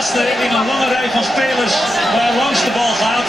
laatste in een lange rij van spelers waar langs de bal gaat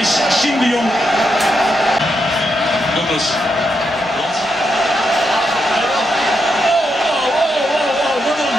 is Siem de Jong. Oh, oh, oh, oh, oh, wat een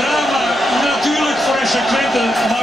drama. Natuurlijk voor FC Twente,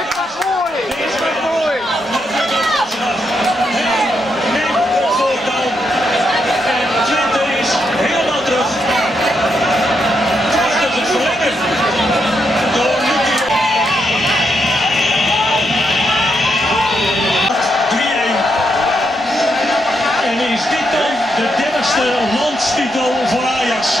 de dertigste landstitel voor Ajax?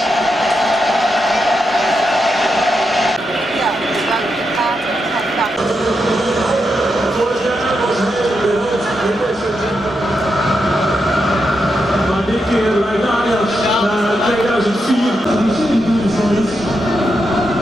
Maar dit keer lijkt Ajax na 2004 die serieduur van is.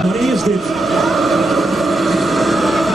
Maar eerst dit.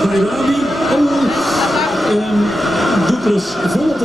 Bij Rami. Um, Douglas volle